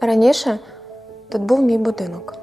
Раніше тут був мій будинок.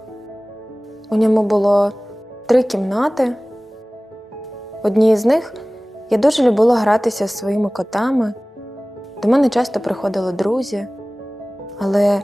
У ньому було три кімнати. В одній з них я дуже любила гратися зі своїми котами. До мене часто приходили друзі, але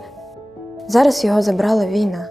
зараз його забрала війна.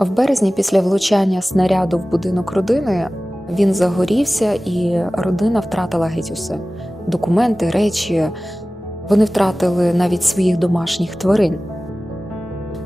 В березні, після влучання снаряду в будинок родини, він загорівся, і родина втратила геть усе: документи, речі. Вони втратили навіть своїх домашніх тварин.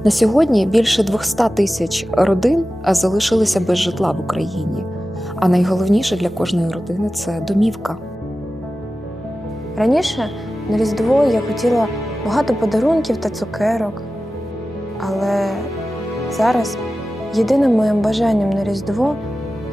На сьогодні більше 200 тисяч родин залишилися без житла в Україні. А найголовніше для кожної родини це домівка. Раніше на Різдво я хотіла багато подарунків та цукерок, але зараз єдиним моїм бажанням на Різдво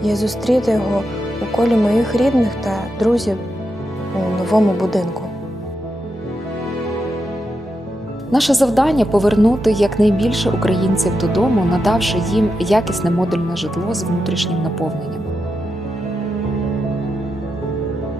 є зустріти його у колі моїх рідних та друзів у новому будинку. Наше завдання повернути якнайбільше українців додому, надавши їм якісне модульне житло з внутрішнім наповненням.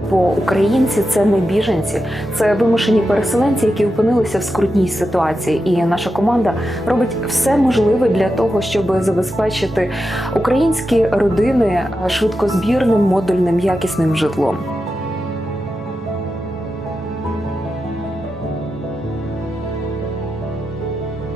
Бо українці це не біженці, це вимушені переселенці, які опинилися в скрутній ситуації. І наша команда робить все можливе для того, щоб забезпечити українські родини швидкозбірним модульним якісним житлом.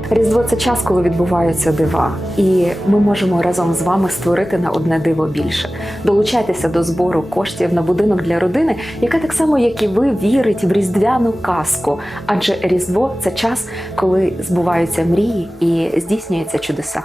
Різдво це час, коли відбуваються дива, і ми можемо разом з вами створити на одне диво більше. Долучайтеся до збору коштів на будинок для родини, яка так само, як і ви, вірить в різдвяну казку. Адже Різдво це час, коли збуваються мрії і здійснюються чудеса.